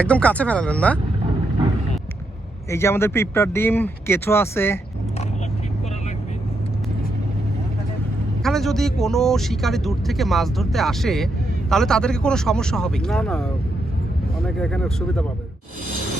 একদম কাছে ফেলালেন না? এই যে আমাদের পিঁপড়ার ডিম কেঁচো আছে। এখানে যদি কোনো শিকারী দূর থেকে মাছ ধরতে আসে তাহলে তাদেরকে কোনো সমস্যা হবে না না অনেকে এখানে সুবিধা পাবে।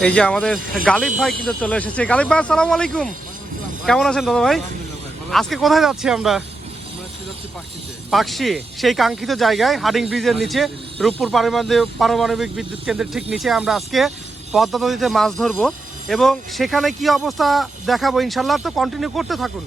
এই যে আমাদের গালিব ভাই কিন্তু চলে এসেছে। গালিব ভাই আসসালামু আলাইকুম। কেমন আছেন দাদা ভাই? আজকে কোথায় যাচ্ছি আমরা? পাকশি সেই কাঙ্ক্ষিত জায়গায় হাডিং ব্রিজের নিচে রূপপুর পারমাণবিক পারমাণবিক বিদ্যুৎ কেন্দ্রের ঠিক নিচে আমরা আজকে পদ্মা নদীতে মাছ ধরবো। এবং সেখানে কি অবস্থা দেখাবো ইনশাল্লাহ তো কন্টিনিউ করতে থাকুন।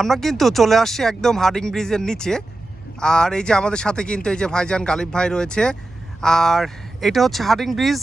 আমরা কিন্তু চলে আসছি একদম হার্ডিং ব্রিজের নিচে। আর এই যে আমাদের সাথে কিন্তু এই যে ভাইজান গালিব ভাই রয়েছে। আর এটা হচ্ছে হার্ডিং ব্রিজ।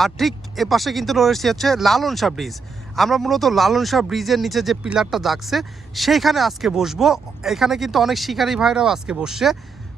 আর ঠিক এ পাশে কিন্তু রয়েছে হচ্ছে লালন শাহ ব্রিজ। আমরা মূলত লালন শাহ ব্রিজের নিচে যে পিলারটা ডাকছে সেইখানে আজকে বসবো। এখানে কিন্তু অনেক শিকারী ভাইরাও আজকে বসছে।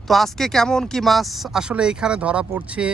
তো আজকে কেমন কি মাছ আসলে এখানে ধরা পড়ছে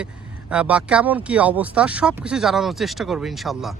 বা কেমন কি অবস্থা সব কিছু জানানোর চেষ্টা করব ইনশাল্লাহ।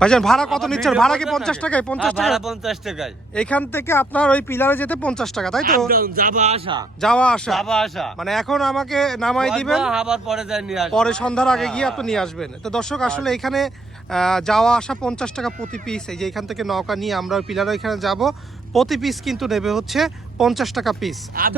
ভাইজান ভাড়া কত নিচ্ছেন? ভাড়া কি পঞ্চাশ টাকায়? পঞ্চাশ টাকা পঞ্চাশ টাকায়। এখান থেকে আপনার ওই পিলারে যেতে পঞ্চাশ টাকা তাই তো? যাবা আসা। যাওয়া আসা। যাবা আসা। মানে এখন আমাকে নামাই দিবেন আবার পরে যাই নিয়ে পরে সন্ধ্যার আগে গিয়ে আপনি নিয়ে আসবেন। তো দর্শক আসলে এখানে আহ, যাওয়া আসা পঞ্চাশ টাকা প্রতি পিস এই যে এখান থেকে নৌকা নিয়ে আমরা ওই পিলারে এখানে যাব প্রতি পিস কিন্তু নেবে হচ্ছে পঞ্চাশ টাকা পিস আপ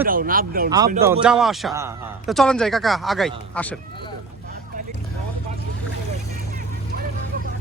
ডাউন যাওয়া আসা। হ্যাঁ, হ্যাঁ। তো চলেন যাই কাকা আগাই আসেন।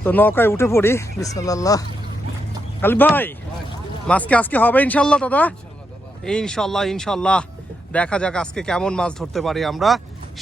তো নৌকায় উঠে পড়ি, বিসমিল্লাহ। খালি ভাই, মাছকে আজকে হবে ইনশাল্লাহ, দাদা? ইনশাল্লাহ ইনশাল্লাহ। দেখা যাক আজকে কেমন মাছ ধরতে পারি আমরা।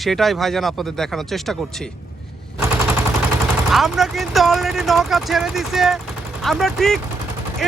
সেটাই ভাইজান আপনাদের দেখানোর চেষ্টা করছি। আমরা কিন্তু অলরেডি নৌকা ছেড়ে দিছে। আমরা ঠিক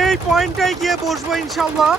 এই পয়েন্টটাই গিয়ে বসবো ইনশাল্লাহ।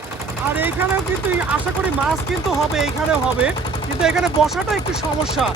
আর এইখানেও কিন্তু আশা করি মাছ কিন্তু হবে এইখানেও হবে। কিন্তু এখানে বসাটা একটু সমস্যা।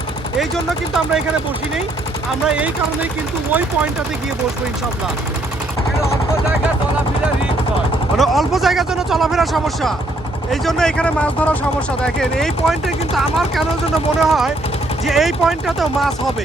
এই জন্য কিন্তু আমরা এখানে বসি নেই। আমরা এই কারণেই কিন্তু ওই পয়েন্টটাতে গিয়ে বসবো ইনশাল্লাহ অল্প জায়গা চলাফেরা হয়। মানে অল্প জায়গার জন্য চলাফেরা সমস্যা। এই জন্য এখানে মাছ ধরার সমস্যা। দেখেন এই পয়েন্টে কিন্তু আমার কেন জন্য মনে হয় যে এই পয়েন্টটাতেও মাছ হবে।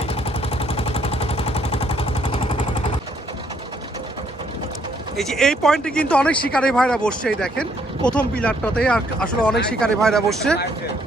এই যে এই পয়েন্টে কিন্তু অনেক শিকারী ভাইরা বসছে এই দেখেন। প্রথম পিলারটাতে আর আসলে অনেক শিকারী ভাইরা বসছে।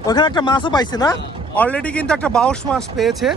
ওখানে একটা মাছও পাইছে না? অলরেডি কিন্তু একটা বাউশ মাছ পেয়েছে।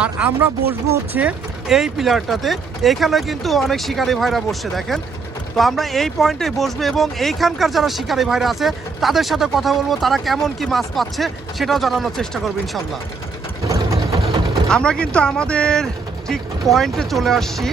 আর আমরা বসবো হচ্ছে এই পিলারটাতে। এইখানে কিন্তু অনেক শিকারী ভাইরা বসছে, দেখেন। তো আমরা এই পয়েন্টে বসবো এবং এইখানকার যারা শিকারী ভাইরা আছে, তাদের সাথে কথা বলব, তারা কেমন কি মাছ পাচ্ছে সেটাও জানানোর চেষ্টা করব ইনশাল্লাহ। আমরা কিন্তু আমাদের ঠিক পয়েন্টে চলে আসছি।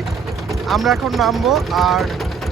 আমরা এখন নামবো, আর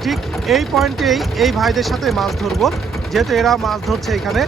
ঠিক এই পয়েন্টেই এই ভাইদের সাথে মাছ ধরবো, যেহেতু এরা মাছ ধরছে এখানে।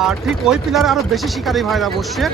আর ঠিক ওই পিলারে আরও বেশি শিকারী ভাইরা বসছে।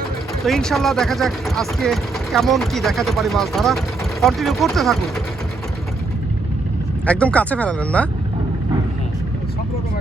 তো ইনশাল্লাহ দেখা যাক আজকে কেমন কি দেখাতে পারি মাছ ধরা। কন্টিনিউ করতে থাকুন। একদম কাছে ফেলালেন না?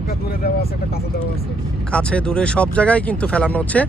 একটা দূরে দেওয়া আছে একটা কাছে দেওয়া আছে। কাছে দূরে সব জায়গায় কিন্তু ফেলানো হচ্ছে।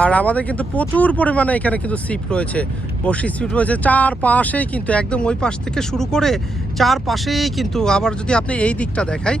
আর আমাদের কিন্তু প্রচুর পরিমাণে এখানে কিন্তু সিপ রয়েছে। বসি সিপ রয়েছে। চার পাশেই কিন্তু একদম ওই পাশ থেকে শুরু করে চার পাশেই কিন্তু আবার যদি আপনি এই দিকটা দেখাই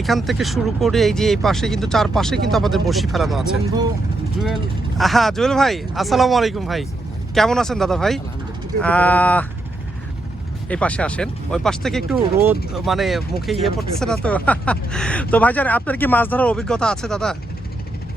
এখান থেকে শুরু করে এই যে এই পাশে কিন্তু চার পাশে কিন্তু আমাদের বসি ফেলানো আছে। হ্যাঁ জুয়েল ভাই আসসালামু আলাইকুম ভাই। কেমন আছেন দাদা ভাই? আহ, এই পাশে আসেন। ওই পাশ থেকে একটু রোদ মানে মুখে ইয়ে পড়তেছে না তো? তো ভাইজান আপনার কি মাছ ধরার অভিজ্ঞতা আছে দাদা?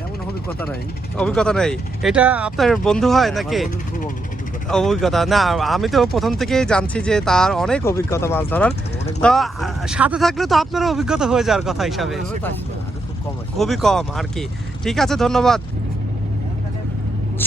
এমন অভিজ্ঞতা নাই। অভিজ্ঞতা নেই? এটা আপনার বন্ধু হয় নাকি? বন্ধুর খুব অভিজ্ঞতা। না আমি তো প্রথম থেকেই জানছি যে তার অনেক অভিজ্ঞতা মাছ ধরার। তো সাথে থাকলে তো আপনারও অভিজ্ঞতা হয়ে যাওয়ার কথা হিসাবে। কম খুবই কম আর কি। ঠিক আছে ধন্যবাদ।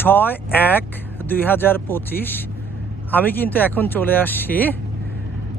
ছয় এক দুই হাজার পঁচিশ। আমি কিন্তু এখন চলে আসছি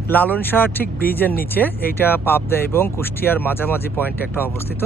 লালন শাহ ঠিক ব্রিজের নিচে এইটা পাবদা এবং কুষ্টিয়ার মাঝামাঝি পয়েন্টে একটা অবস্থিত।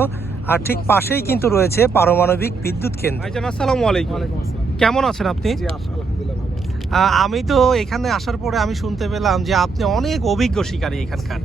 আর ঠিক পাশেই কিন্তু রয়েছে পারমাণবিক বিদ্যুৎ কেন্দ্র। আসসালামু আলাইকুম। কেমন আছেন আপনি? জি আস- আলহামদুলিল্লাহ ভালো আছি। আহ, আমি তো এখানে আসার পরে আমি শুনতে পেলাম যে আপনি অনেক অভিজ্ঞ শিকারী এখানকার।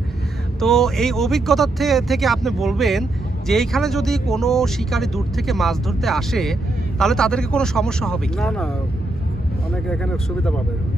তো এই অভিজ্ঞতার থেকে আপনি বলবেন যে এইখানে যদি কোনো শিকারী দূর থেকে মাছ ধরতে আসে তাহলে তাদেরকে কোনো সমস্যা হবে না না অনেকে এখানে সুবিধা পাবে।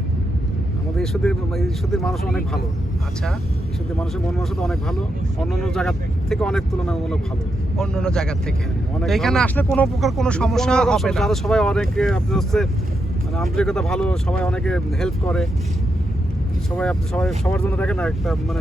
ঈশ্বরদের ঈশ্বরদের মানুষ অনেক ভালো। আচ্ছা। ঈশ্বরদের মানুষের মন মানসিকতা অনেক ভালো। অন্য অন্য জায়গা থেকে অনেক তুলনামূলক ভালো। অন্য অন্য জায়গা থেকে। এখানে আসলে কোনো প্রকার কোনো সমস্যা হবে না। সবাই অনেক আপনার হচ্ছে মানে আন্তরিকতা ভালো সবাই অনেকে হেল্প করে। সবাই আপ- সবাই সবার জন্য দেখে না একটা মানে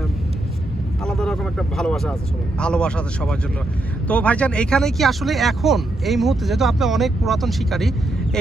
আলাদা রকম একটা ভালোবাসা আছে সবাই। ভালোবাসা আছে সবার জন্য। তো ভাইজান এখানে কি আসলে এখন এই মুহূর্তে যেহেতু আপনি অনেক পুরাতন শিকারী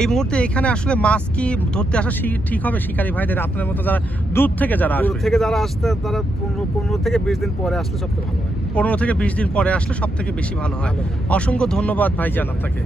এই মুহূর্তে এখানে আসলে মাছ কি ধরতে আসা ঠিক হবে শিকারী ভাইদের? আপনার মতো যারা দূর থেকে যারা দূর থেকে যারা আসতে তারা পনেরো থেকে বিশ দিন পরে আসলে সবচেয়ে ভালো হয়। পনেরো থেকে বিশ দিন পরে আসলে সব থেকে বেশি ভালো হয়। ভালো হয়। অসংখ্য ধন্যবাদ ভাই ভাইজান আপনাকে।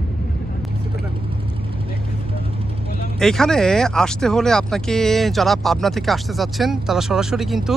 এইখানে আসতে হলে আপনাকে যারা পাবনা থেকে আসতে চাচ্ছেন তারা সরাসরি কিন্তু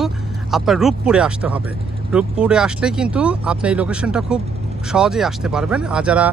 আপনার রূপপুরে আসতে হবে। রূপপুরে আসলে কিন্তু আপনি এই লোকেশনটা খুব সহজেই আসতে পারবেন। আর যারা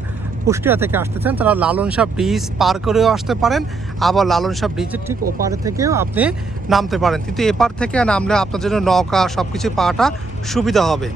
কুষ্টিয়া থেকে আসতে চান তারা লালন শাহ ব্রিজ পার করেও আসতে পারেন, আবার লালন শাহ ব্রিজের ঠিক ওপারে থেকেও আপনি নামতে পারেন। কিন্তু এপার থেকে নামলে আপনার জন্য নৌকা সব কিছু পাওয়াটা সুবিধা হবে।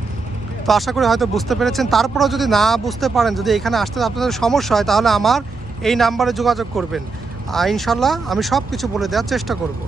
তো আশা করি হয়তো বুঝতে পেরেছেন। তারপরেও যদি না বুঝতে পারেন, যদি এখানে আসতে আপনাদের সমস্যা হয়, তাহলে আমার এই নাম্বারে যোগাযোগ করবেন। ইনশাল্লাহ আমি সব কিছু বলে দেওয়ার চেষ্টা করব।